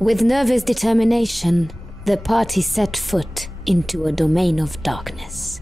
With nervous determination, the party set foot into a domain of darkness.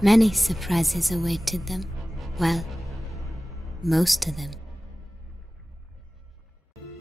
Many surprises awaited them. Well, most of them.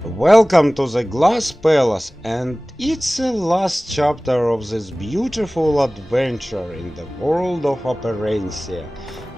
Welcome to the Glass Palace, and it's the last chapter of this beautiful adventure in the world of Operencia.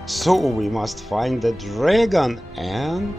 So we must find the dragon and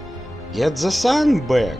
get the sun back.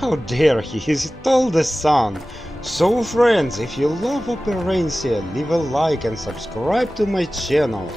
How dare he, he stole the sun! So friends, if you love Operencia, leave a like and subscribe to my channel.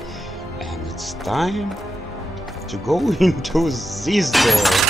And it's time to go into this door.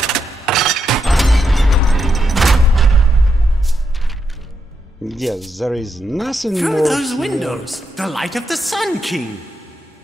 Yes, there is nothing Through more those here. windows, the light of the Sun King.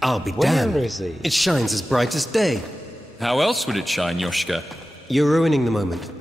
I'll be Where damned. is he? It shines as bright as day. How else would it shine, Yoshka? You're ruining the moment.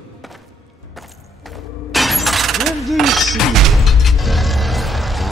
See?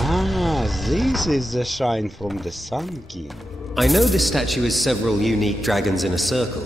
Ah, this is the shine from the Sun King. I know this statue is several unique dragons in a circle,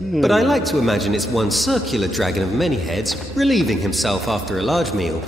but I like to imagine it's one circular dragon of many heads relieving himself after a large meal.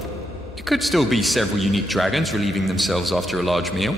It could still be several unique dragons relieving themselves after a large meal.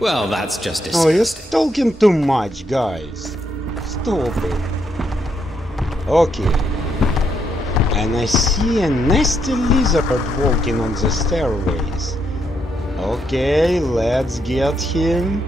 Well, that's just Oh, you're talking too much, guys. Stop it. Okay. And I see a nasty lizard walking on the stairways. Okay, let's get him.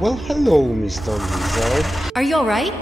Well, hello, Mr. Lizard. Are you alright?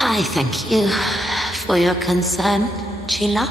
I thank you for your concern, Csilla.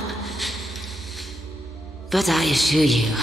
But I assure you,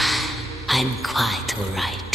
I'm quite alright.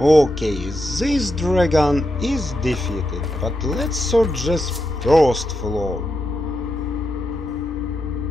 Okay, this dragon is defeated, but let's search this first floor.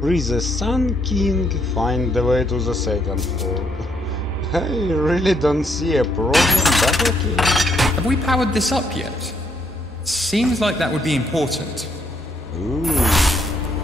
Free the Sun King, find the way to the second floor. I really don't see a problem, but okay. Have we powered this up yet? Seems like that would be important.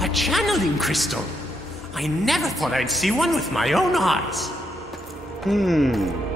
A channeling crystal. I never thought I'd see one with my own eyes. Hmm.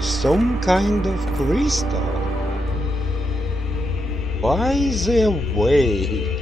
Some kind of crystal. By the way.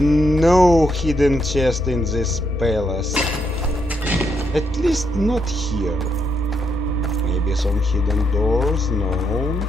No hidden chest in this palace. At least not here. Maybe some hidden doors? No.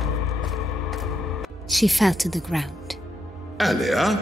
She fell to the ground. Alia?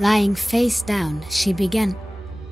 Lying face down, she began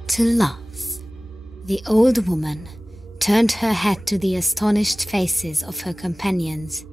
to laugh. The old woman turned her head to the astonished faces of her companions.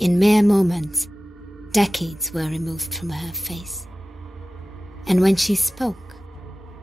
In mere moments, decades were removed from her face. And when she spoke,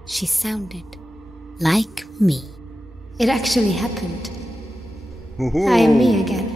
she sounded like me. It actually happened. I am me again.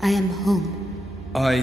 I am home. I.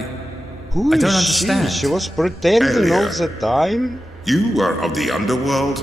Who I is don't understand. She was pretending all the uh, time? You are of the underworld?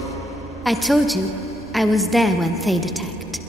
I told you I was there when Thade attacked.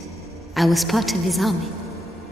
I was part of his army.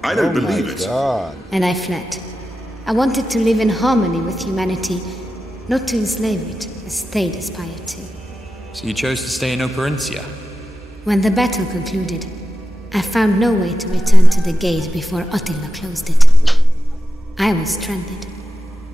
I don't oh believe it. god. and I fled. I wanted to live in harmony with humanity, not to enslave it, as Thade aspired to. So you chose to stay in Operencia? When the battle concluded, I found no way to return to the gate before Attila closed it. I was stranded.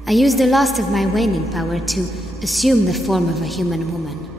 I used the last of my waning power to assume the form of a human woman.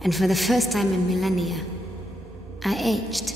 And for the first time in millennia, I aged.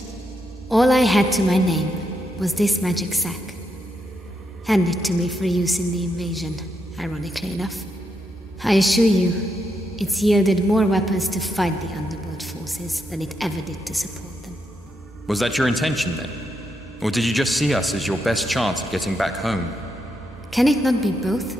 All I had to my name was this magic sack. Handed to me for use in the invasion, ironically enough. I assure you, it's yielded more weapons to fight the underworld forces than it ever did to support them. Was that your intention then? Or did you just see us as your best chance of getting back home? Can it not be both?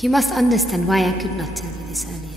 You must understand why I could not tell you this earlier.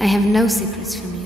I have no secrets from you.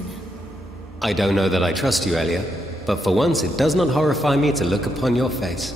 I don't know that I trust you, Elia, but for once it does not horrify me to look upon your face.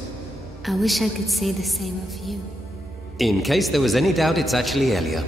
I wish I could say the same of you. In case there was any doubt, it's actually Elia.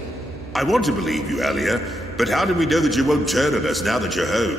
I want to believe you, Elia, but how do we know that you won't turn on us now that you're home?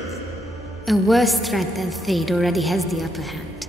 A worse threat than Thade already has the upper hand.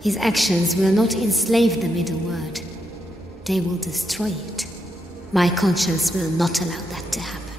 His actions will not enslave the Middle World. They will destroy it. My conscience will not allow that to happen.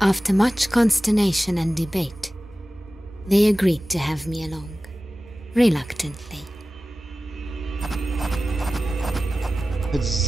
After much consternation and debate, they agreed to have me along. Reluctantly.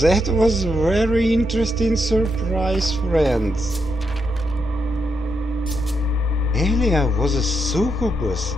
That was very interesting surprise, friends. Elia was a succubus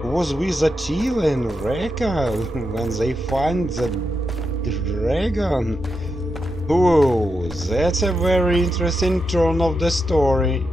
who was with Attila and Rekka when they find the dragon. Oh, that's a very interesting turn of the story.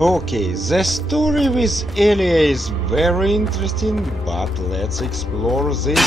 Okay, the story with Elia is very interesting, but let's explore this.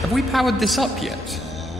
Have we powered this up yet?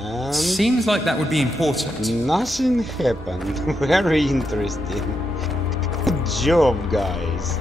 And Seems like that would be important. nothing happened. very interesting. Good job, guys.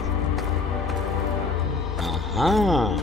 Aha.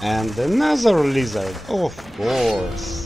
And another lizard, of course.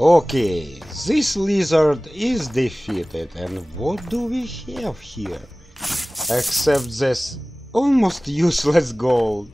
Okay, this lizard is defeated, and what do we have here? Except this almost useless gold.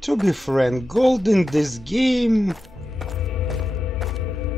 To be frank, gold in this game...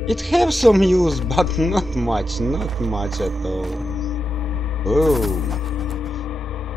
It have some use, but not much, not much at all. Oh.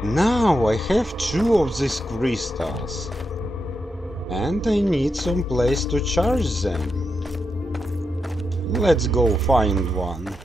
Now I have two of these crystals. And I need some place to charge them. Let's go find one.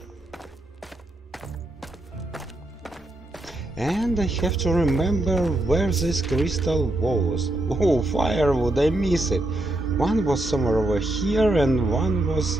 And I have to remember where this crystal was. Oh, firewood, I miss it. One was somewhere over here and one was...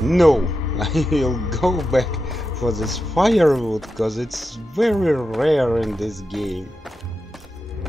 No, I will go back for this firewood because it's very rare in this game.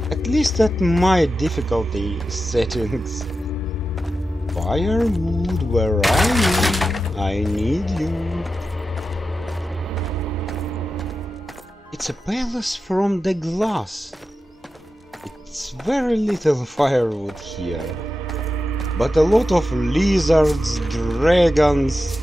At least at my difficulty settings. Firewood, where are you? I need you. It's a palace from the glass. It's very little firewood here. But a lot of lizards, dragons,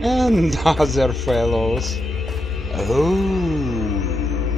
and other fellows. Oh,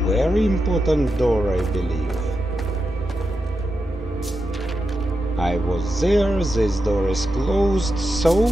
very important door, I believe. I was there, this door is closed, so...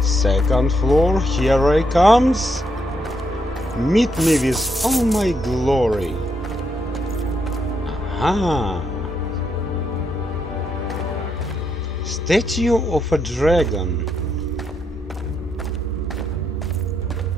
Second floor, here I comes! Meet me with all my glory! Aha! Statue of a dragon.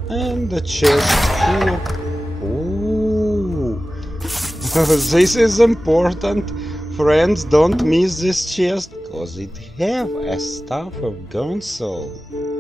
And a chest full of... Ooh! this is important! Friends, don't miss this chest, cause it have a staff of Gonsol.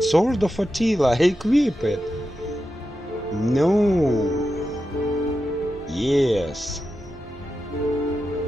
Sword of Attila, equip it. No. Yes.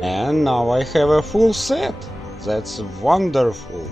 And now I have a full set. That's wonderful.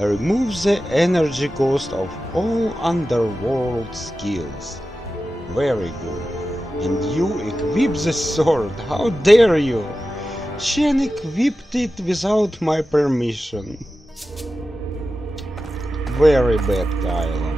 Remove the energy cost of all underworld skills. Very good. And you equip the sword. How dare you? Shen equipped it without my permission. Very bad, Kyla.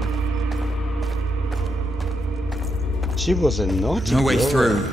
She was a naughty No way girl. through.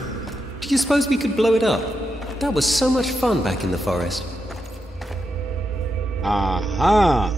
Do you suppose we could blow it up? That was so much fun back in the forest. Aha!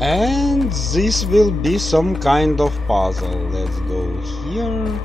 And this will be some kind of puzzle. Let's go here.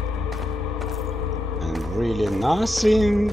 And really nothing.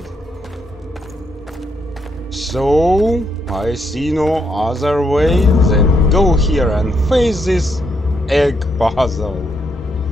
So, I see no other way than go here and face this egg puzzle.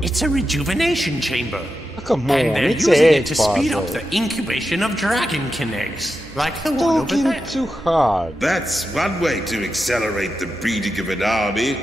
It's a rejuvenation chamber. Oh, come on, and they're it's using an it to puzzle. speed up the incubation of dragonkin eggs, like the one over Talking there. too hard. That's one way to accelerate the breeding of an army.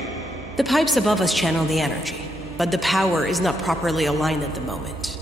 The pipes above us channel the energy, but the power is not properly aligned at the moment.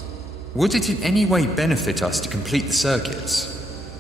Would it in any way benefit us to complete the circuits?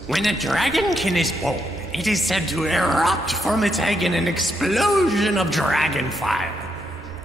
When a dragonkin is born, it is said to erupt from its egg in an explosion of dragon fire.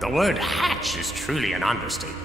The word hatch is truly an understatement.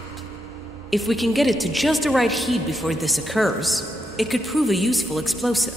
If we can get it to just the right heat before this occurs, it could prove a useful explosive.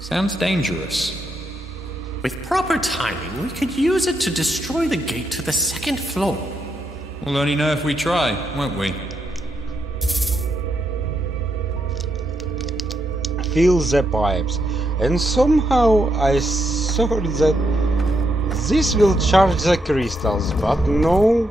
Sounds dangerous. With proper timing, we could use it to destroy the gate to the second floor. We'll only know if we try, won't we? fill the pipes and somehow I thought that this will charge the crystals but no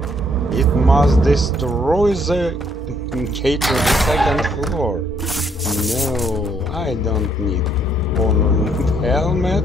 it must destroy the gate to the second floor no I don't need one helmet.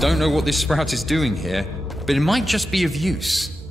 Don't know what this sprout is doing here, but it might just be of use.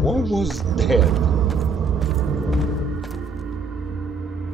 What was that?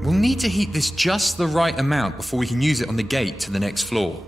We'll need to heat this just the right amount before we can use it on the gate to the next floor.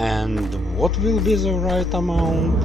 And what will be the right amount?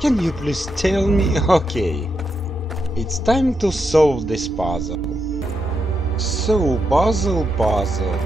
Can you please tell me? Okay. It's time to solve this puzzle. So, puzzle, puzzle.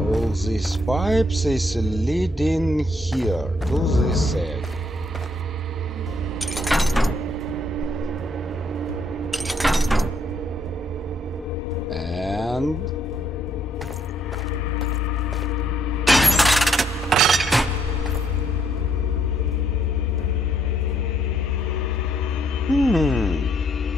All these pipes is leading here to this egg.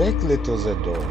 Exactly to the door.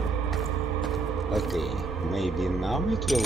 Okay, maybe now it will.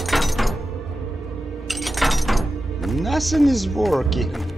Nothing is working.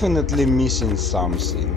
Definitely missing something.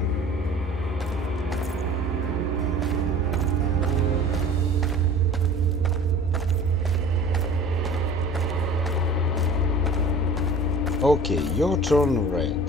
Okay, your turn red.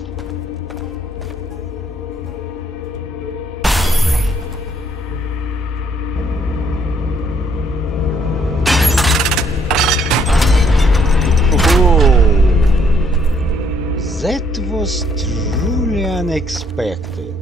Unexpected.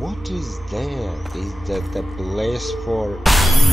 What is there? Is that a place for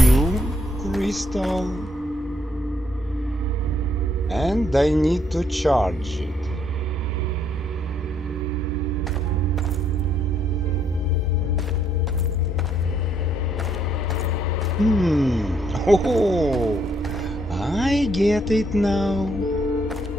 you, Crystal? And I need to charge it. Hmm. Oh, I get it now.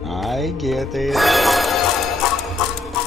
I get it.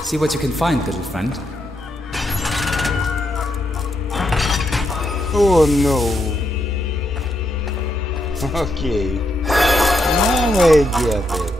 See what you can find, little friend. Oh no. Okay. Now I get it.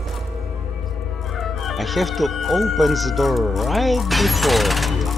I have to open the door right before here.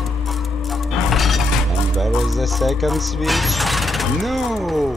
And where is the second switch? No!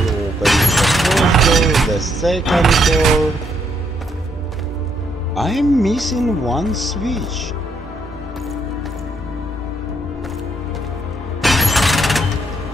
You open the first door, the second door. I'm missing one switch.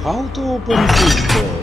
How to open this door?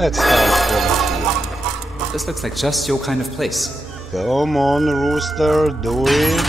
Let's start. This looks like just your kind of place. Come on, Rooster, do it.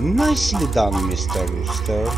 Nicely done, Mr. Rooster.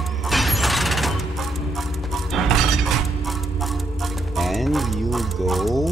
And you go...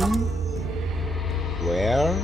Where?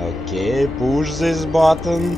Okay, push this button.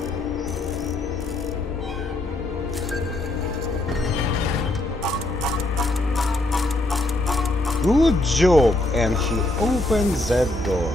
Good job! And he opened that door.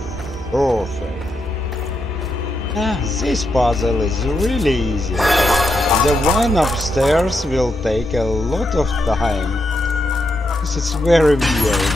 Perfect. Ah, this puzzle is really easy. The one upstairs will take a lot of time. This is very weird.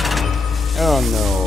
Oh no.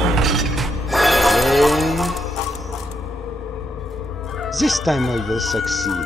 This time I will succeed.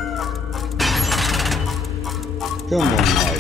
Come on,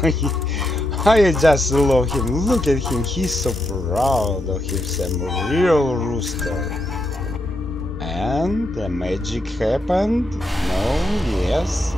I just love him. Look at him. He's so proud of himself. Real rooster. And the magic happened? No? Yes?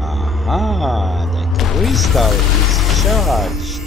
Aha! The crystal is charged.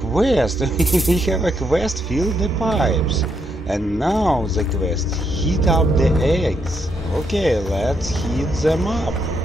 quest! we have a quest, fill the pipes. And now the quest, heat up the eggs. Okay, let's heat them up.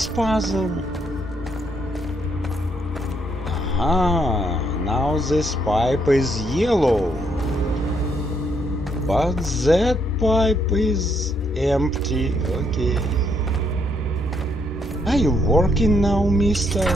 This puzzle? Aha, now this pipe is yellow. But that pipe is empty. Okay. Are you working now, mister?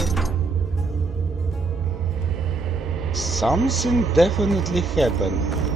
Something definitely happened.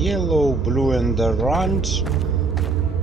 Yellow, blue and orange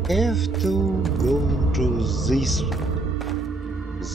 have to go to this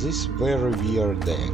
this very weird deck.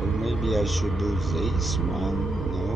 Or maybe I should do this one? No.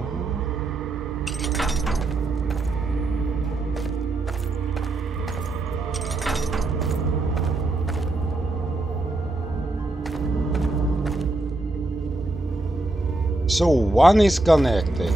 So one is connected,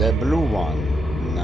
the blue one.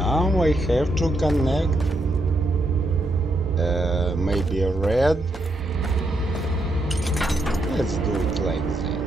Now I have to connect uh, maybe red. Let's do it like that.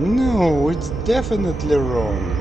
No, it's definitely wrong.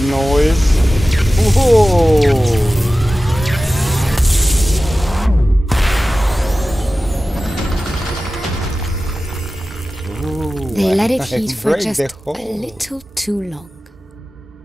Hear a noise. Whoa! Ooh, They let it heat for just a little too long.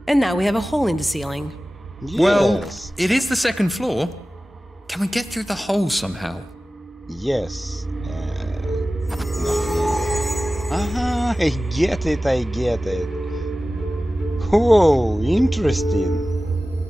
And now we have a hole in the ceiling. Well, it is the second floor. Can we get through the hole somehow? Yes. Uh, no, no. Aha, I get it, I get it. Whoa, interesting.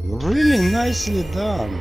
Really nicely done.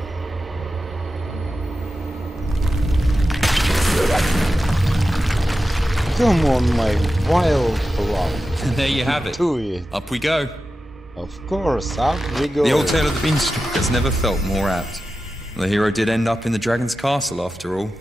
Come on, my wild flower. And there you have it. Do it. Up we go. Of course, up we go. The old tale of the beanstalk has never felt more apt. The hero did end up in the dragon's castle after all.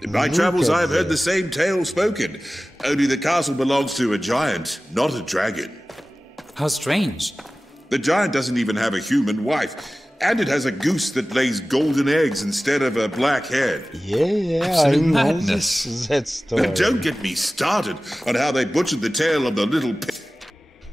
In my Look travels, I have heard the same tale spoken. Only the castle belongs to a giant, not a dragon. How strange. The giant doesn't even have a human wife, and it has a goose that lays golden eggs instead of a black head. Yeah, yeah, I Absolute know madness. this, that story. And don't get me started on how they butchered the tail of the little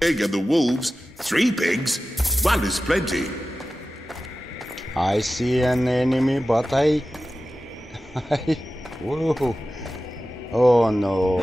pig and the wolves. Three pigs? One is plenty. I see an enemy, but I... I... Whoa. Oh no.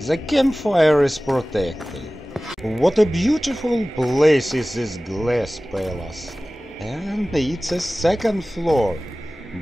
The campfire is protected. What a beautiful place is this glass palace. And it's a second floor.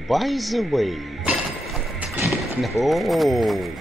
By the way... No.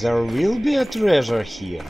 There will be a treasure here.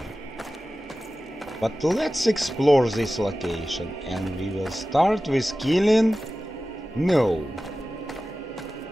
But let's explore this location and we will start with killing... No.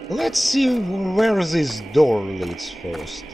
Let's see where this door leads first.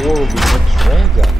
door with a dragon.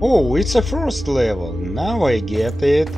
Oh, it's a first level. Now I get it.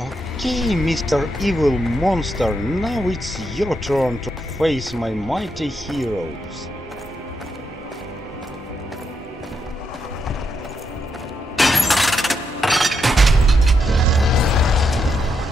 Okay, Mr. Evil Monster, now it's your turn to face my mighty heroes.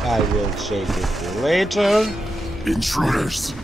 I will check it later. Intruders!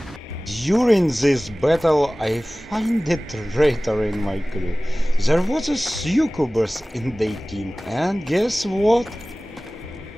During this battle, I find a traitor in my crew. There was a succubus in their team, and guess what?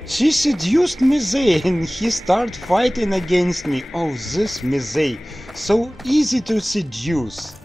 She seduced Mizey and he started fighting against me. Oh, this Mizey, so easy to seduce.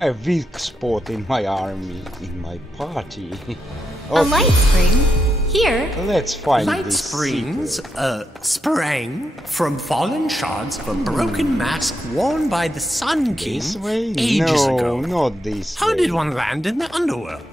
A weak spot in my army, in my party. A light spring? Here? Let's find Light this springs, secret. uh, sprang from fallen shards of a broken mask worn by the Sun King This way? ages no, ago. not this How way. did one land in the underworld?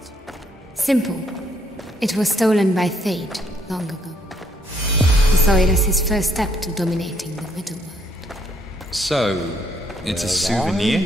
Simple. It was stolen by Thade long ago. He saw it as his first step to dominating the middle world. So, it's a souvenir?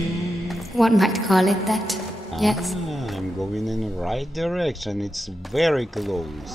One might call it that. Yes. Ah, I'm going in the right direction. It's very close.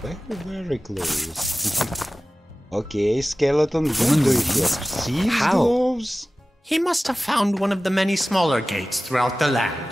Very, very close. okay, skeleton, what do you have? Thieves How? gloves? He must have found one of the many smaller gates throughout the land.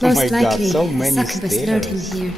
Oh Most my God, likely, so a many succubus lured him stairs. here,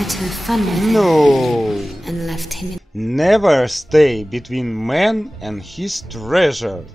had her fun with him, No. and left him in. Never stay between man and his treasure.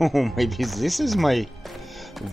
Oh, maybe this is my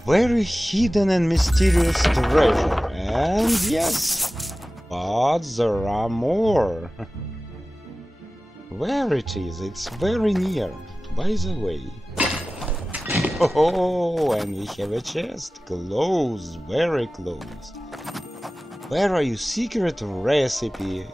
very hidden and mysterious treasure. And yes, but there are more. Where it is? It's very near. By the way. Oh, and we have a chest. Close, very close. Where are you? Secret recipe.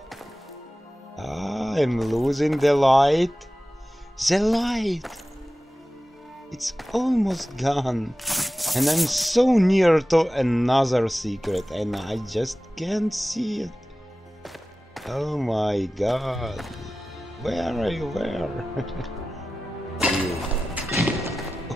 Ah, I'm losing the light. The light! It's almost gone. And I'm so near to another secret and I just can't see it. Oh my god. Where are you? Where?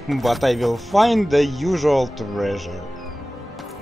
But I will find the usual treasure.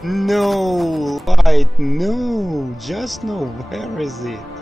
No, light, no, just no, where is it?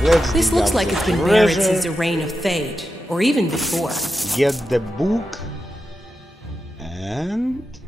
This looks like it's been buried since the reign of Thade, or even before. Get the book and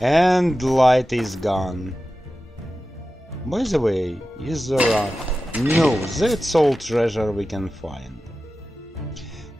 and light is gone. By the way, is there a... No, that's all treasure we can find.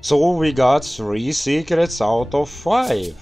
So we got three secrets out of five.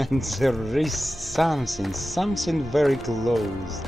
And there is something, something very close.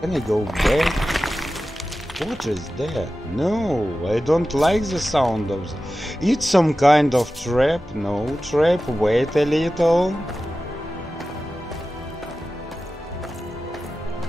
Can I go back? What is that? No, I don't like the sound of... It's some kind of trap. No trap, wait a little.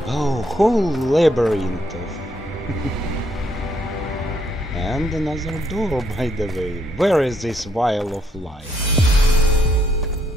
Oh, whole labyrinth and another door, by the way. Where is this vial of life?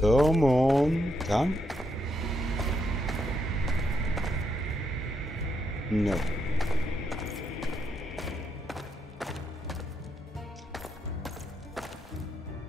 Come on, come. No.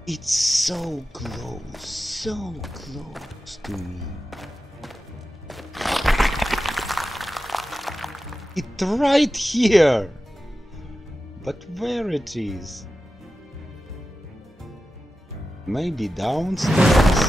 It's so close, so close to me. It's right here! But where it is? Maybe downstairs?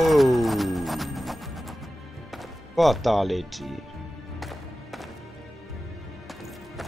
Oh! Fatality.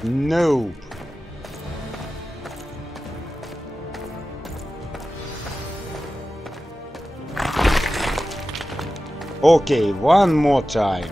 Nope. Okay, one more time.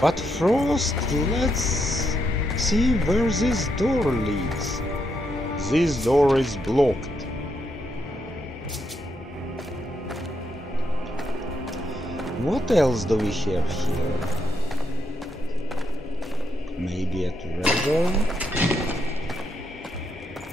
But first, let's see where this door leads. This door is blocked. What else do we have here? Maybe a treasure?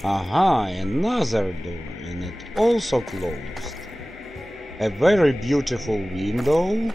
Aha, another door, and it also closed. A very beautiful window.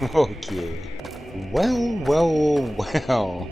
Okay. Well, well, well.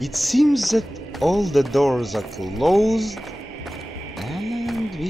It seems that all the doors are closed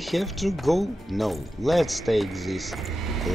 we have to go. No, let's take this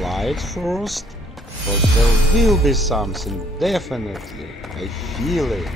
light first. Because there will be something, definitely. I feel it.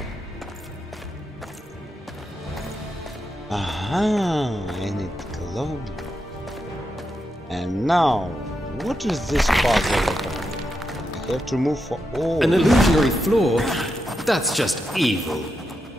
Aha, and it glowed. And now, what is this puzzle about? I have to move for all. An illusionary floor? That's just evil.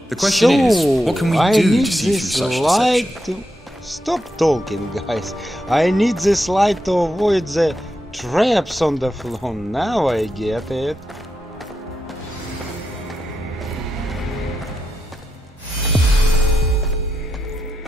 The question so, is, what can we I do to see through such light deception? To... Stop talking, guys. I need this light to avoid the traps on the floor. Now I get it.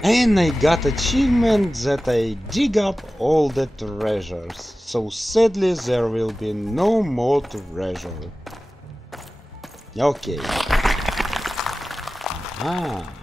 And I got achievement that I dig up all the treasures. So sadly there will be no more treasure. Okay. Ah.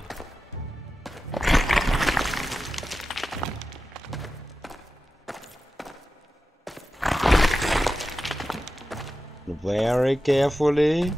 Very carefully.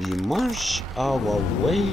We march our way.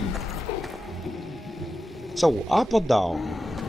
So, up or down?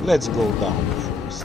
Let's go down first.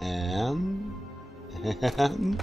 And... And...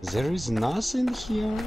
There is nothing here?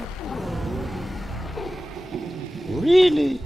Really?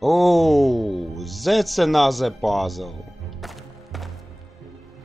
Oh, that's another puzzle.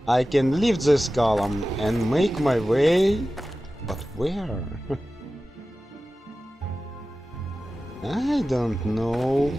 I can lift this column and make my way, but where? I don't know.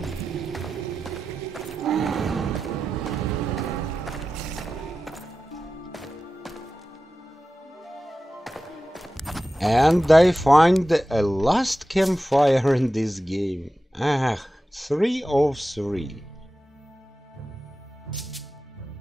And I find a last campfire in this game. Ah, three of three.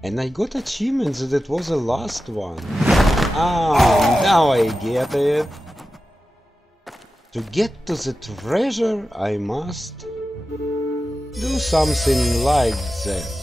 And I got achievements that was the last one. Ah, now I get it. To get to the treasure, I must do something like that.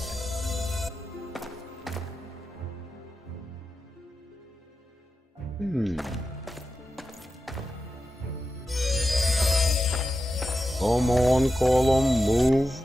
Hmm. Come on, column, move.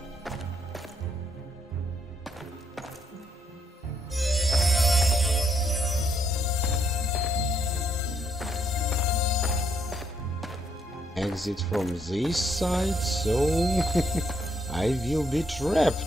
Exit from this side, so I will be trapped.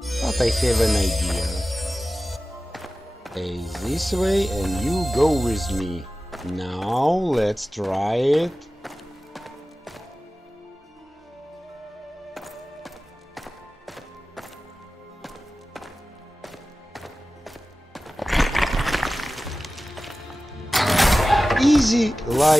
But I have an idea. Stay this way and you go with me. Now let's try it.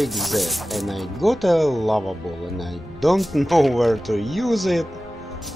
Like that and I got a lava ball and I don't know where to use it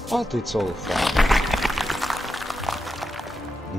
but it's all fine.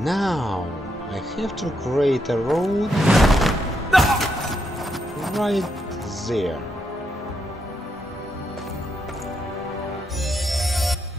Now I have to create a road right there.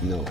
No.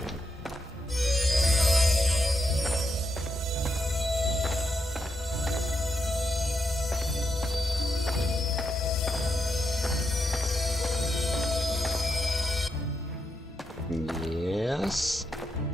Yes,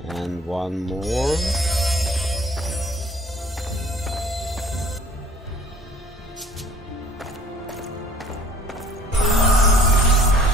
and one more.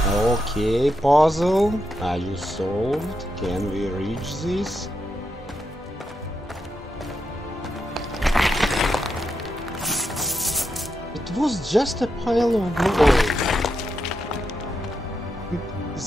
Okay, puzzle, are you solved? Can we reach this? It was just a pile of gold.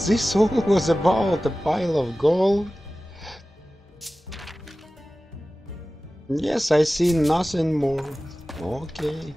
This all was about a pile of gold? Yes, I see nothing more. Okay.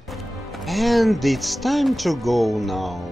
And it's time to go now.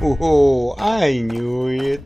Oh, I knew it.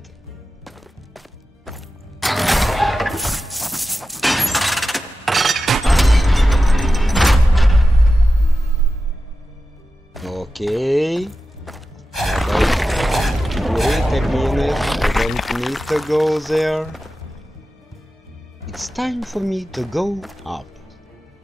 For me to go up.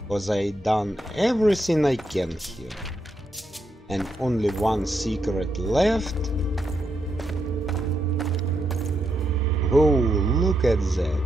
Cause I done everything I can here. And only one secret left. Oh, look at that.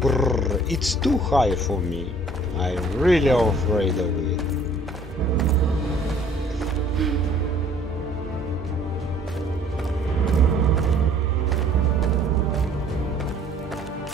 Brrr, it's too high for me. I'm really afraid of it.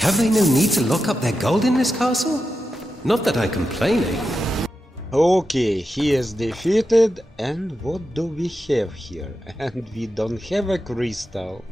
Have they no need to lock up their gold in this castle? Not that I'm complaining. Okay, he is defeated, and what do we have here? And we don't have a crystal.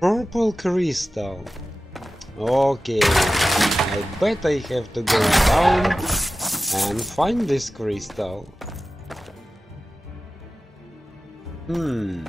Purple crystal. Okay, I bet I have to go down and find this crystal. Hmm.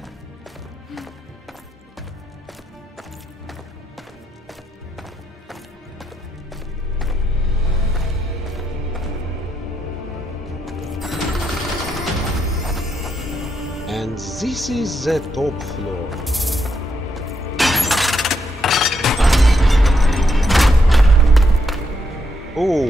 This is the top floor. Oh.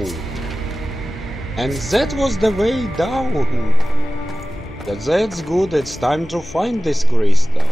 And that was the way down. That's good, it's time to find this crystal.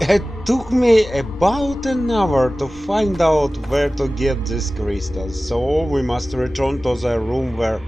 It took me about an hour to find out where to get this crystal, so we must return to the room where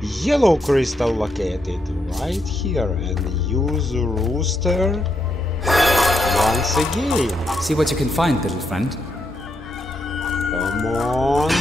yellow crystal located, right here, and use rooster once again. See what you can find, little friend. Come on.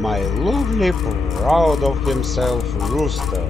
My lovely, proud of himself rooster.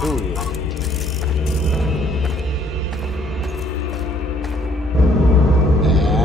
Do it.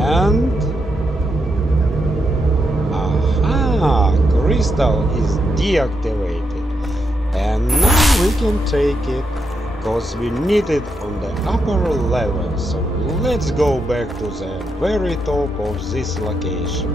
And... Crystal is deactivated. And now we can take it because we need it on the upper level. So let's go back to the very top of this location.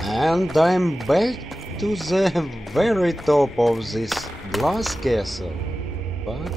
And I'm back to the very top of this glass castle. But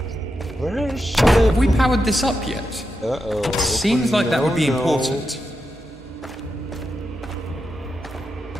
where should I... Have we powered this up yet? Uh-oh. Seems like that would be No, no. important.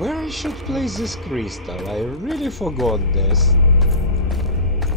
Where I should place this crystal? I really forgot this.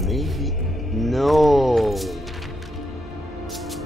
Maybe... No.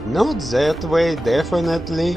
Not that way, definitely.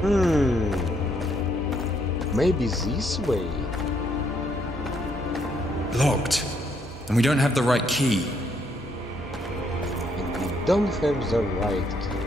Hmm. Maybe this way. Locked. And we don't have the right key. And we don't have the right key.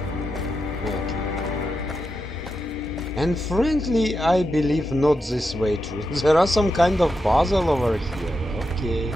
And frankly, I believe not this way too. There are some kind of puzzle over here. Okay.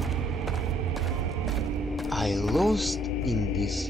I lost in this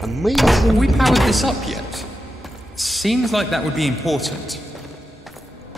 amazing... Have we powered this up yet? Seems like that would be important.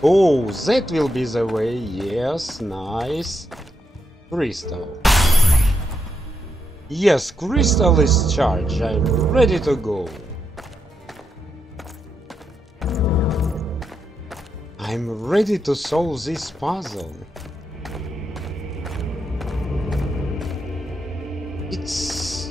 Oh, that will be the way. Yes, nice. Crystal. Yes, crystal is charged. I'm ready to go. I'm ready to solve this puzzle. It's...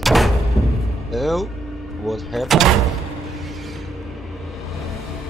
Oh, what happened?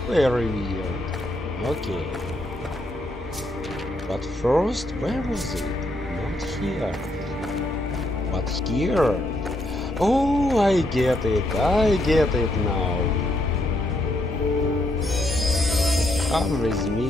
Very weird. Okay. But first, where was it? Not here. But here. Oh, I get it. I get it now. Come with me.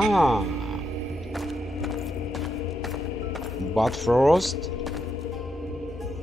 Ah. But first...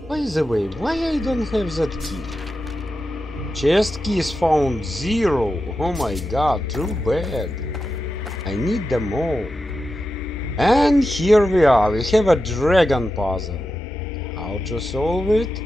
By the way, why I don't have that key? Chest keys found zero. Oh my god, too bad. I need them all. And here we are, we have a dragon puzzle. How to solve it?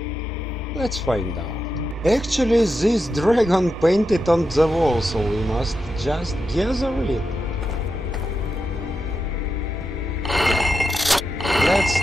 Let's find out. Actually, this dragon painted on the wall, so we must just gather it.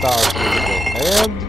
Let's start the.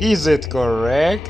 Is it correct?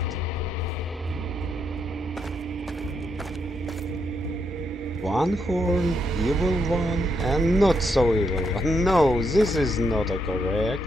One horn, evil one, and not so evil one. No, this is not a correct.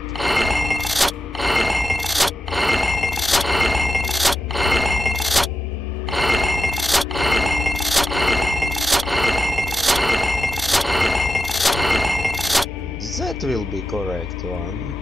That will be correct one.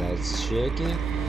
Let's check it.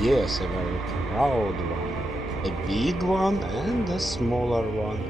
Yes, a very proud one. A big one and a smaller one.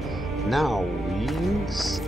Now wings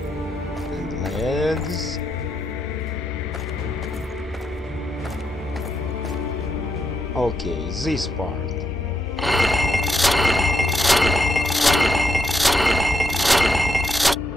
and legs. Okay, this part.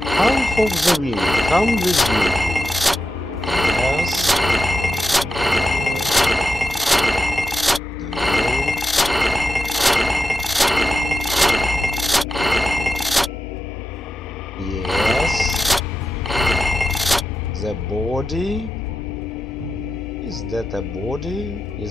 Half of the wing, come with me.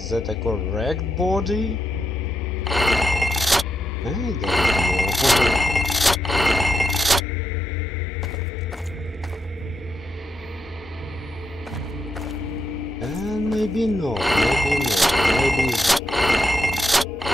Is that a correct body? I don't know. Maybe not, maybe not, maybe,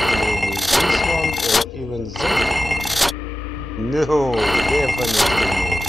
maybe this one or even that one. No, definitely not.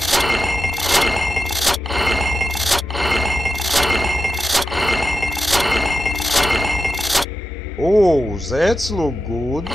Oh, that's look good.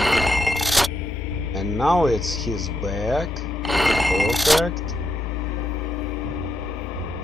And now it's his back. Perfect.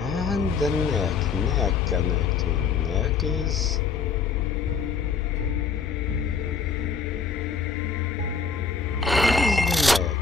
And the neck, neck connecting. Neck is... Where's the neck?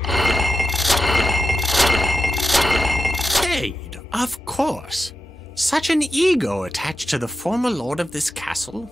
Fade, of course. Such an ego attached to the former lord of this castle.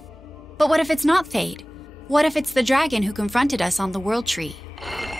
But what if it's not Fade? What if it's the dragon who confronted us on the World Tree?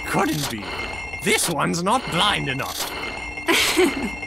Couldn't be. This one's not blind enough.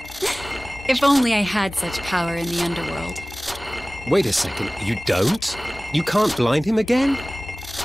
If only I had such power in the underworld. Wait a second, you don't? You can't blind him again?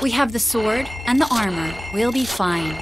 We have the sword and the armor. We'll be fine.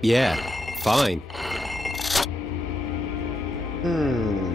Yeah, fine. Hmm.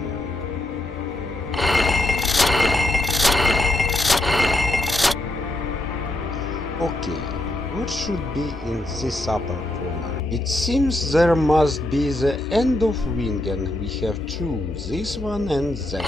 Should be in this upper corner? It seems there must be the end of wing and we have two, this one and that.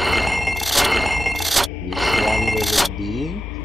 Which one will it be?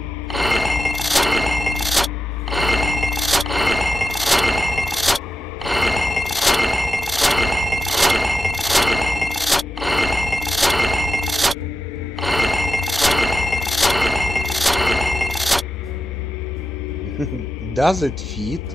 Does it fit?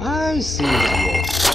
I think yes.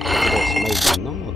Course, maybe not?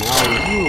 Now you,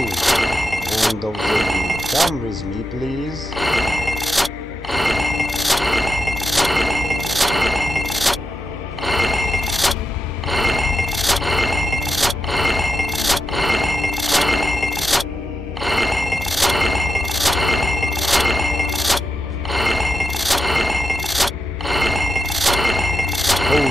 end of the week, come with me, please.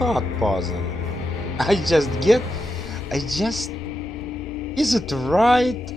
Hard puzzle. I just get... I just... Is it right?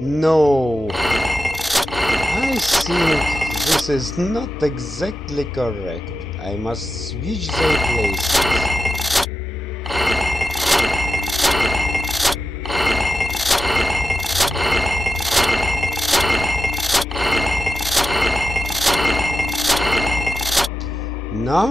No. I think this is not exactly correct. I must switch the places.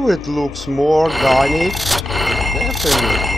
It looks more organic. Definitely.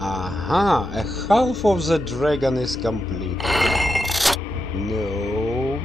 Aha, a half of the dragon is complete. No.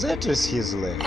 That is his leg.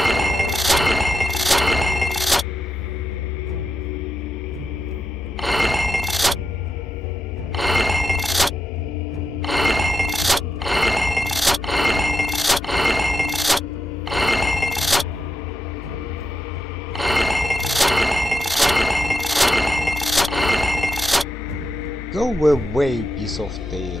Of tail.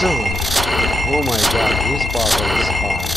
So, oh my god, this puzzle is hard.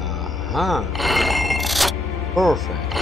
Aha! Perfect.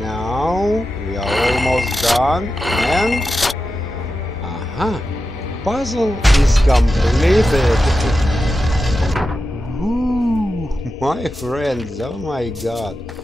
Now we are almost done and aha! Puzzle is completed. My friends, oh my god.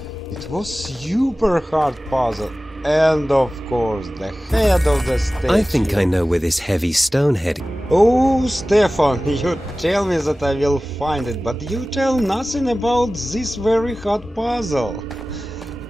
Was super hard puzzle. And of course, the head of the statue. I think I know where this heavy stone head. Oh, Stefan, you tell me that I will find it, but you tell nothing about this very hard puzzle.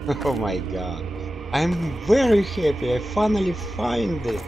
Oh my god. I'm very happy I finally find it.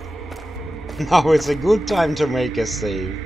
Now it's a good time to make a save.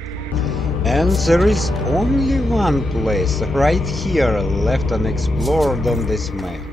And there is only one place right here left unexplored on this map.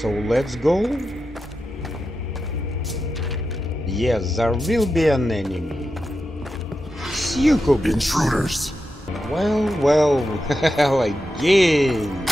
So let's go. Yes, there will be an enemy. Succubus. Intruders. Well, well, well, again.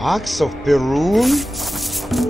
Axe of Perun?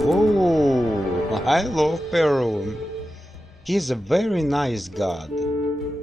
Oh, I love Perun. He's a very nice god.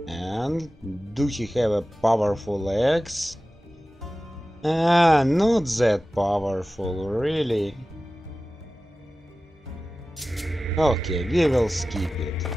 And do he have a powerful axe? Ah, not that powerful, really. Okay, we will skip it.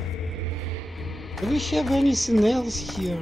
Do we have anything else here?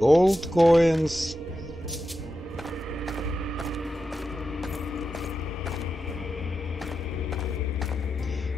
Gold coins.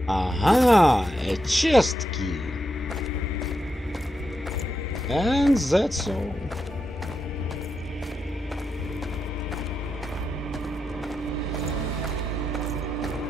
Aha, a chest key. And that's all.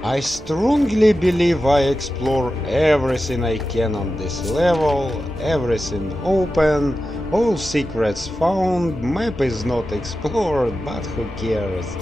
I strongly believe I explore everything I can on this level, everything open, all secrets found, map is not explored, but who cares.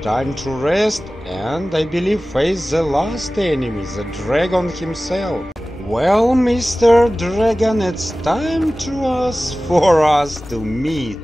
Time to rest and I believe face the last enemy, the dragon himself. Well, Mr. Dragon, it's time to us for us to meet.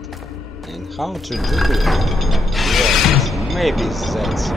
And how to do it? Yes, maybe that's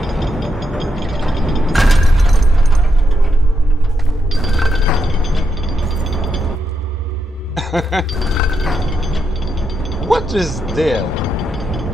what is there?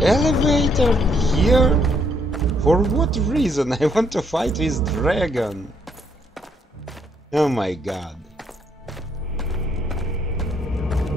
Elevator here? For what reason I want to fight with dragon? Oh my god.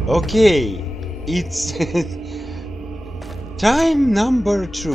Okay, it's time number two.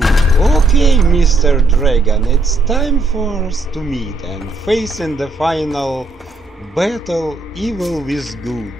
Okay, Mr. Dragon, it's time for us to meet and face in the final battle evil with good.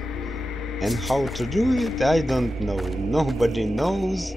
And how to do it, I don't know. Nobody knows.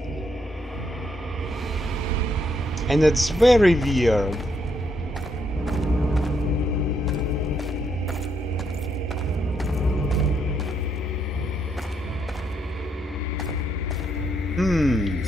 And it's very weird. Hmm.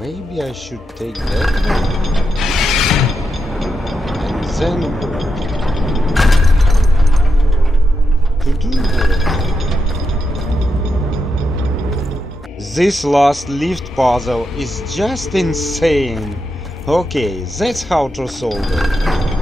Maybe I should take that and then to do that. This last lift puzzle is just insane. Okay, that's how to solve it.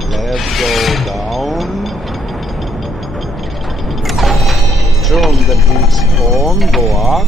Let's go down. Turn the boots on, go up.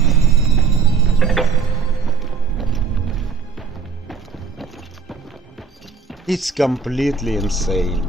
It's completely insane.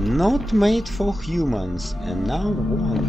Not made for humans, and now one.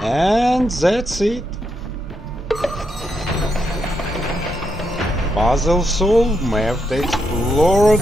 And that's it. Puzzle solved, map explored.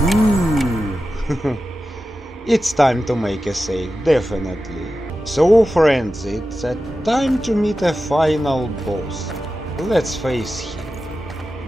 Hmm. it's time to make a save, definitely. So friends, it's a time to meet a final boss. Let's face him.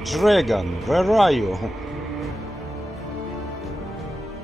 Dragon, where are you?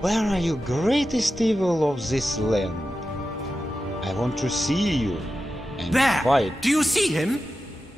Where are you, greatest evil of this land? I want to see you and There! fight. Do you see him?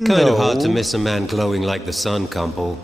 Kind of hard to miss a man glowing like the sun, Kumple.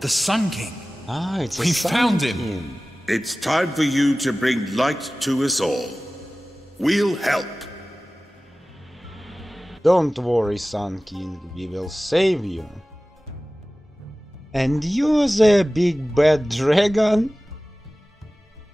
The Sun King. Ah, it's a We found him. King. It's time for you to bring light to us all. We'll help. Don't worry, Sun King, we will save you. And you're the big bad dragon?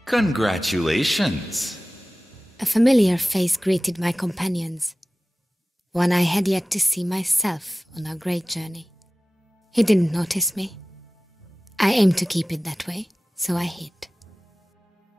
Congratulations. A familiar face greeted my companions, one I had yet to see myself on our great journey. He didn't notice me. I aimed to keep it that way, so I hid.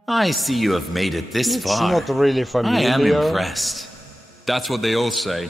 I see you have made it this It's far. not really familiar. I am impressed. That's what they all say.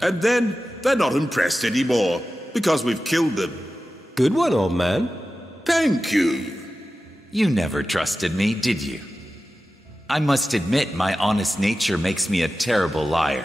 And then they're not impressed anymore because we've killed them. Good one, old man. Thank you. You never trusted me, did you? I must admit, my honest nature makes me a terrible liar.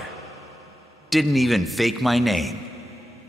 Didn't even fake my name.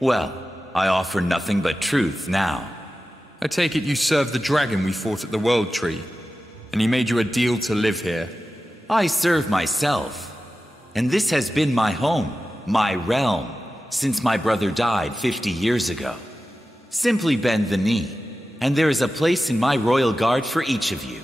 Well, I offer nothing but truth now. I take it you served the dragon we fought at the World Tree, and he made you a deal to live here. I serve myself. And this has been my home, my realm, since my brother died 50 years ago. Simply bend the knee, and there is a place in my royal guard for each of you.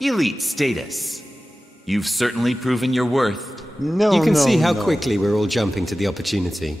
Elite status. You've certainly proven your worth. No, you can no, see how no. quickly we're all jumping to the opportunity.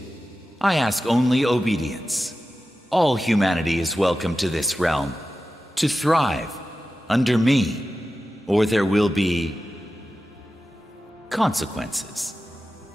I ask only obedience. All humanity is welcome to this realm, to thrive under me, or there will be consequences.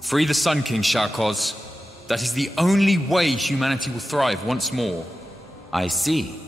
Free the Sun King, Sharkoz. That is the only way humanity will thrive once more. I see.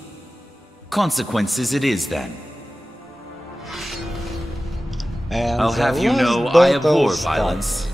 Consequences it is then. And I'll have you know I abhor violence.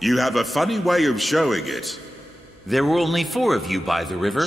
You have a funny way of showing it. There were only four of you by the river.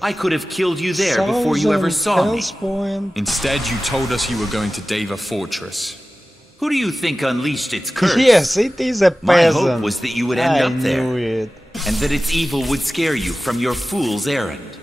I could have killed you there before you ever saw me. Instead, you told us you were going to Deva Fortress. Who do you think unleashed its curse? Yes, it is a peasant. My hope was that you would end I up there. it. and that its evil would scare you from your fool's errand.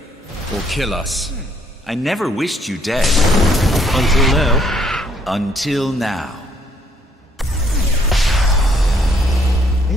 Or kill us. I never wished you dead. Until now. Until now.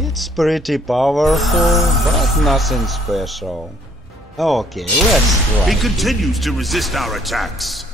It's pretty powerful, but nothing special. Okay, let's try. He continues to resist our attacks.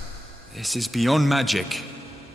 This is beyond magic.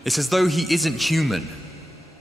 It's as though he isn't human.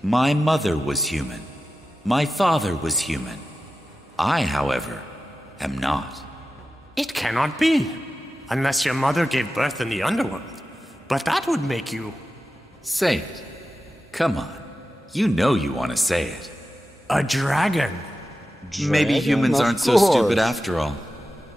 My mother was human. My father was human. I, however, am not. It cannot be. Unless your mother gave birth in the underworld. But that would make you. Say it. Come on. You know you want to say it. A dragon. Maybe humans aren't so stupid after all.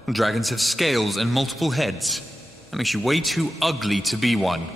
Dragons have scales and multiple heads. That makes you way too ugly to be one.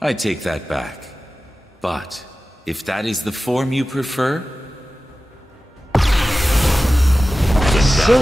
I take that back. But if that is the form you prefer, So,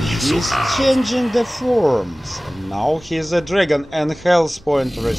he's changing the forms. Now he's a dragon and Hell's Point restored.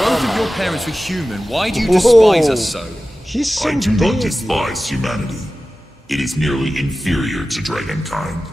Both of your parents were human. Why do you Whoa. despise us so? He's so I do not despise humanity. It is merely inferior to dragonkind.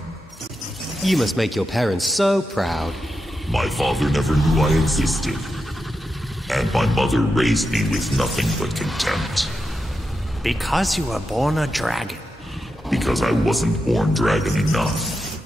You must make your parents so proud. My father never knew I existed. And my mother raised me with nothing but contempt. Because you were born a dragon. Because I wasn't born dragon enough.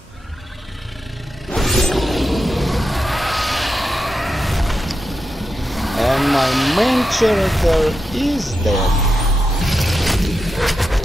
And my main character is dead.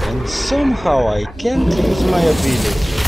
And somehow I can't use my abilities.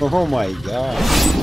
Oh my god.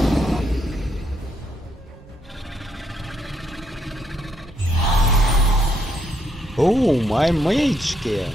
Oh, my mage can.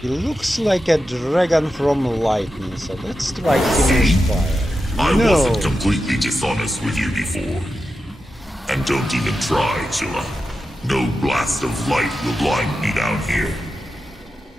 He looks like a dragon from lightning, so let's try him with fire. I no. wasn't completely dishonest with you before. And don't even try, Csilla. No blast of light will blind me down here.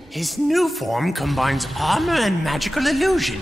His new form combines armor and magical illusion.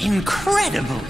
Incredible!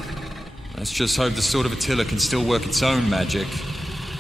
Let's just hope the Sword of Attila can still work its own magic.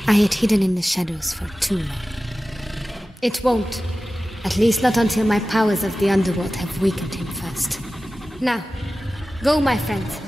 I had hidden in the shadows for too long. It won't. At least not until my powers of the underworld have weakened him first. Now, go, my friends.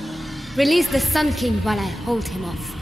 Release the Sun King while I hold him off.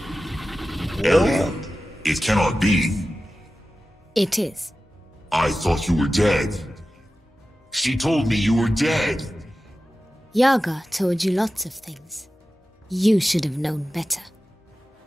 Elia, it cannot be. It is. I thought you were dead. She told me you were dead. Yaga told you lots of things. You should have known better.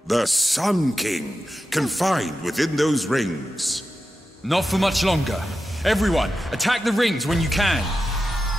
The Sun King, confined within those rings. Not for much longer. Everyone, attack the rings when you can.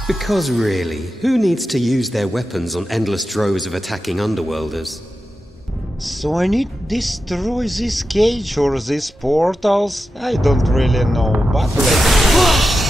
Because really, who needs to use their weapons on endless droves of attacking underworlders? So I need to destroy this cage or these portals? I don't really know, but let's...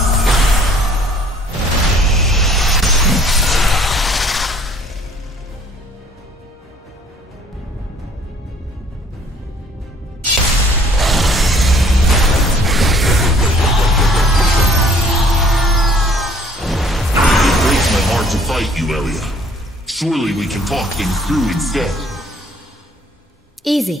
Easy.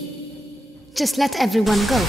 Just let everyone go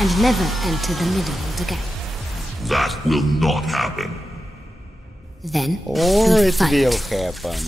and never enter the middle world again. That will not happen. Then, oh, Or we it fight. will happen.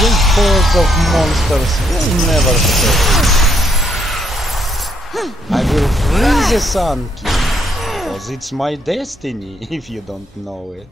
These hordes of monsters will never stop. I will free the Sun King, because it's my destiny, if you don't know it.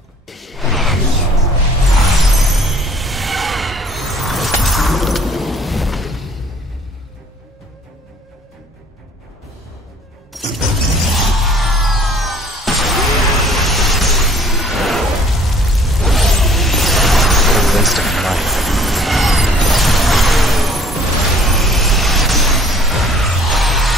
ああ。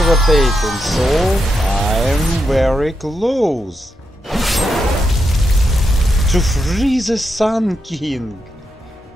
Rotating, so I'm very close to free the Sun King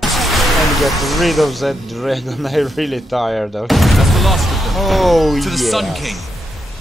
and get rid of that dragon. I'm really tired of. That's the last of them. Oh to the yes. Sun King.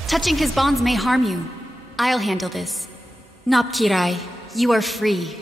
Touching his bonds may harm you. I'll handle this. Nopkirai, you are free.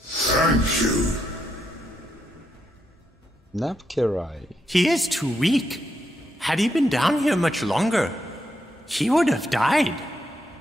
Thank you. Napkirai. He is too weak. Had he been down here much longer, he would have died.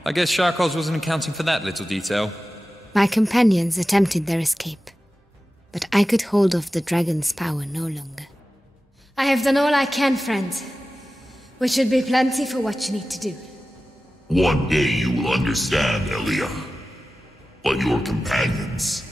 I guess Sharkos wasn't accounting for that little detail. My companions attempted their escape, but I could hold off the dragon's power no longer. I have done all I can, friends, which should be plenty for what you need to do. One day you will understand, Elia. But your companions,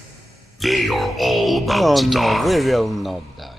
they are all about Oh to no, die. we will not die.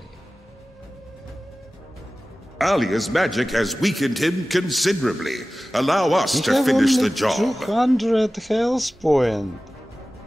Alia's magic has weakened him considerably. Allow us We to have finish only the job. 200 health point.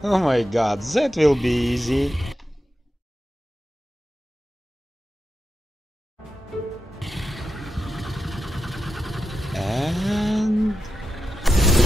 Oh my god, that will be easy. And...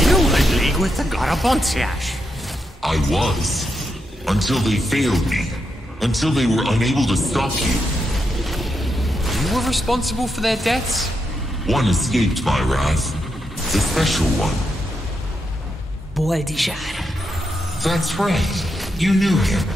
You were in league with the Garabonciás. I was. Until they failed me. Until they were unable to stop you. You were responsible for their deaths? One escaped my wrath. The special one. Boldishar. That's right. You knew him.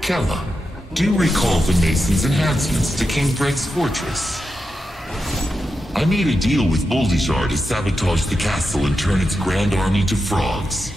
Kella, do you recall the Mason's enhancements to King Brett's fortress? I made a deal with Boldishar to sabotage the castle and turn its grand army to frogs.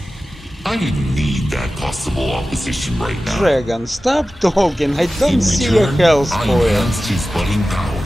I didn't need that possible opposition right now. Dragon, stop talking. I don't In see return, a hell's I point. enhanced his budding power.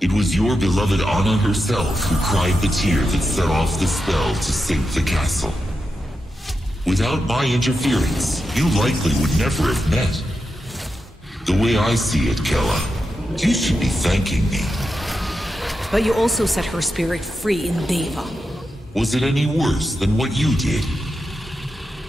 It was your beloved Anna herself who cried the tear that set off the spell to sink the castle. Without my interference, you likely would never have met. The way I see it, Kella, you should be thanking me. But you also set her spirit free in Deva. Was it any worse than what you did?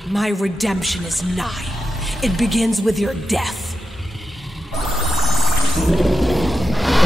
My redemption is nigh. It begins with your death.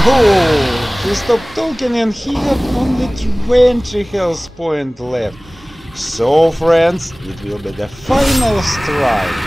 Oh, he stopped talking and he had only 20 health point left. So, friends, it will be the final strike.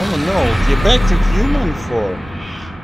Oh no, he back to human form.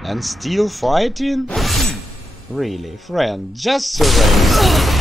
And still fighting? Hmm, really, friend, just surrender.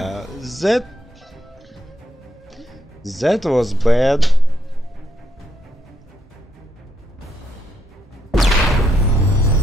Uh, that... That was bad.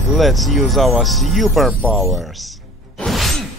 Let's use our superpowers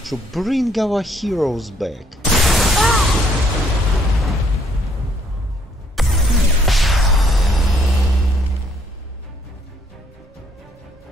to bring our heroes back.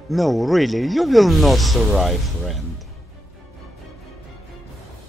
No, really, you will not survive, friend.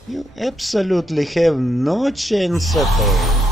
You absolutely have no chance at all.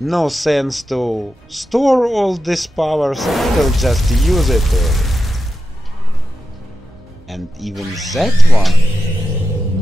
No sense to store all these powers, I will just use it all. And even that one,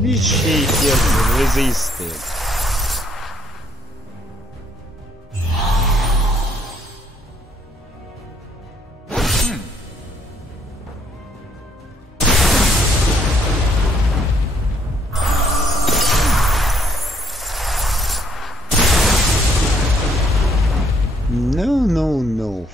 which he has resisted.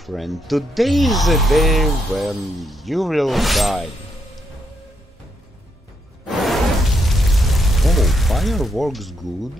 Friend. Today is the day when you will die. Oh, fire works good.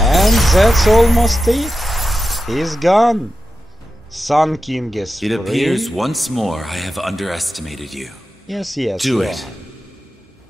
And that's almost it. He's gone. Sun King is It free. appears once more I have underestimated you. Yes, yes. Do it. on.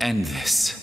End this.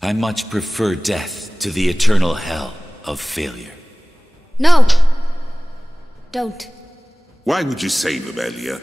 I much prefer death to the eternal hell of failure. No! Don't. Why would you save him, Elia?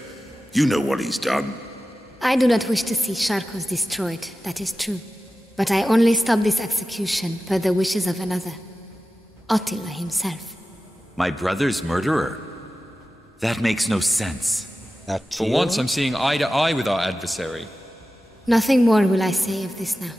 You know what he's done. I do not wish to see Sharkos destroyed, that is true. But I only stop this execution per the wishes of another. Attila himself. My brother's murderer? That makes no sense. For once, I'm seeing eye to eye with our adversary. Nothing more will I say of this now.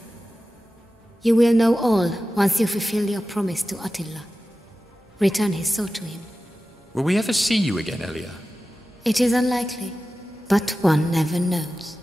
You will know all once you fulfill your promise to Attila. Return his soul to him. Will we ever see you again, Elia? It is unlikely, but one never knows.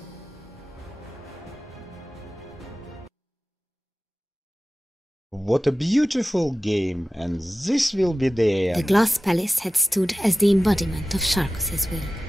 What a beautiful game, and this will be the end. The glass palace had stood as the embodiment of Sharkus' will.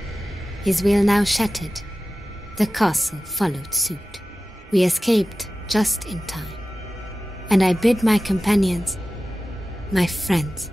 His will now shattered. The castle followed suit. We escaped just in time. And I bid my companions, my friends,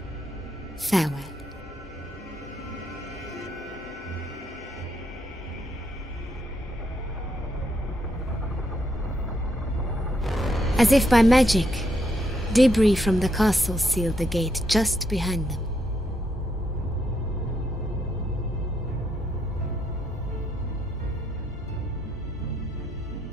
farewell. As if by magic, debris from the castle sealed the gate just behind them.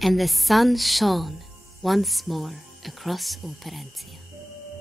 And the sun shone once more across Operencia.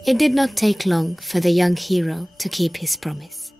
It did not take long for the young hero to keep his promise.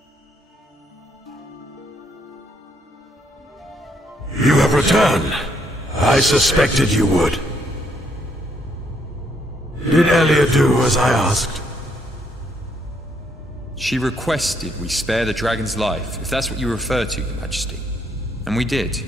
You have returned. I suspected you would. Did Elia do as I asked? She requested we spare the dragon's life, if that's what you refer to, Your Majesty. And we did.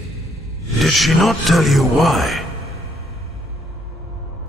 Did she not tell you why?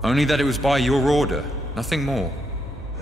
Only that it was by your order, nothing more.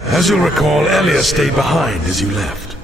As you'll recall, Elia stayed behind as you left.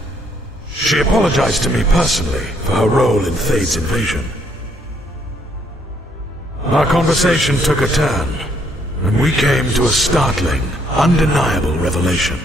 She apologized to me personally for her role in Thade's invasion. Our conversation took a turn, and we came to a startling, undeniable revelation.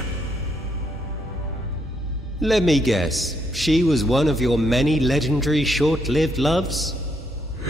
Let me guess. She was one of your many legendary short-lived loves?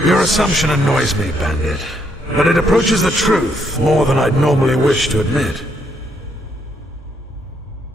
Your assumption annoys me, Bandit, but it approaches the truth more than I'd normally wish to admit.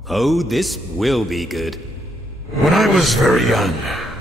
Oh, this will be good. When I was very young,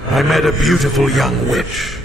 I met a beautiful young witch.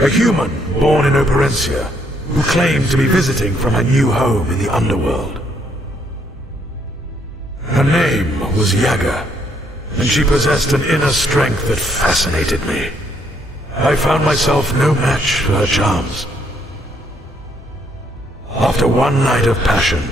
A human born in Operencia, who claimed to be visiting from her new home in the underworld. Her name was Yaga, and she possessed an inner strength that fascinated me. I found myself no match for her charms. After one night of passion,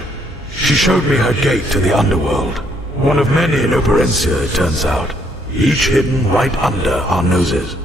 she showed me her gate to the underworld. One of many in Operencia, it turns out, each hidden right under our noses.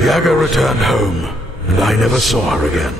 Yaga returned home, and I never saw her again.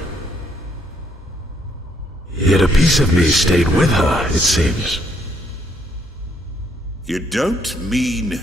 Yet a piece of me stayed with her, it seems. You don't mean...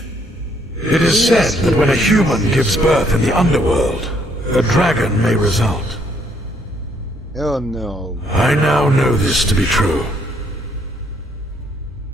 It is said that when a human gives birth in the underworld, a dragon may result. Oh no. I now know this to be true.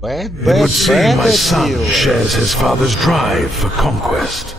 Bad, It would seem my son appeal. shares his father's drive for conquest.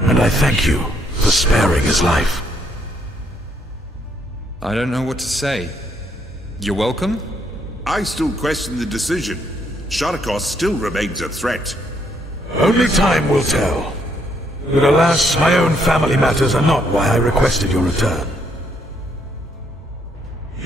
And I thank you for sparing his life. I don't know what to say. You're welcome? I still question the decision. Sharkos still remains a threat. Only time will tell. But alas, my own family matters are not why I requested your return.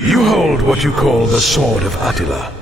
You hold what you call the Sword of Attila.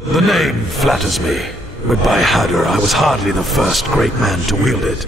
The name flatters me, but by Hadúr I was hardly the first great man to wield it.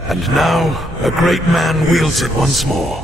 And now, a great man wields it once more.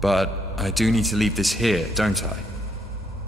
But I do need to leave this here, don't I?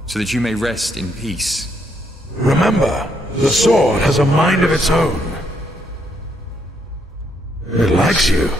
So that you may rest in peace. Remember, the sword has a mind of its own. It likes you.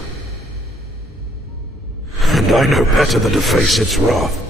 And I know better than to face its wrath.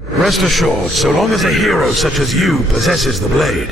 Rest assured, so long as a hero such as you possesses the blade,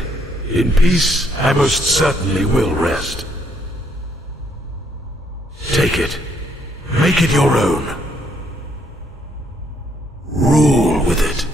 in peace I most certainly will rest. Take it. Make it your own. Rule with it.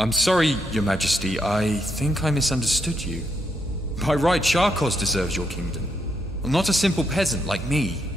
I'm sorry, Your Majesty. I think I misunderstood you. By right, Sharkos deserves your kingdom. Not a simple peasant like me.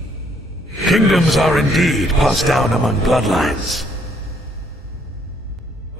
Kingdoms are indeed passed down among bloodlines.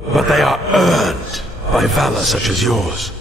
But they are earned by valor such as yours.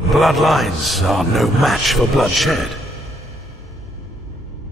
Bloodlines are no match for bloodshed.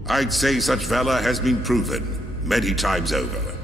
I'd say such valor has been proven many times over.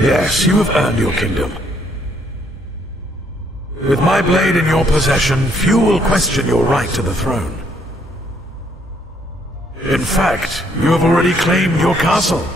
Yes, you have earned your kingdom. With my blade in your possession, few will question your right to the throne. In fact, you have already claimed your castle.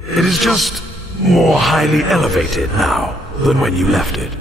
It is just more highly elevated now than when you left it.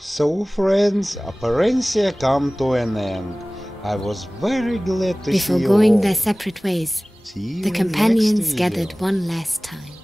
So friends, Operencia come to an end. I was very glad to Before see you Before going all. their separate ways, the companions gathered one last time.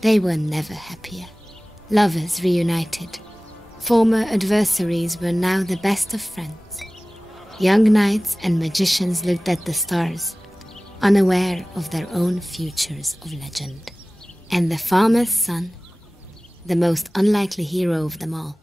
They were never happier. Lovers reunited. Former adversaries were now the best of friends. Young knights and magicians looked at the stars, unaware of their own futures of legend. And the farmer's son, the most unlikely hero of them all,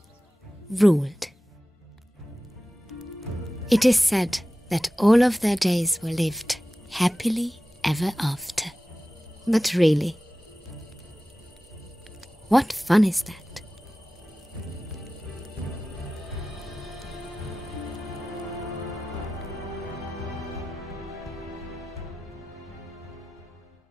ruled. It is said that all of their days were lived happily ever after. But really, What fun is that?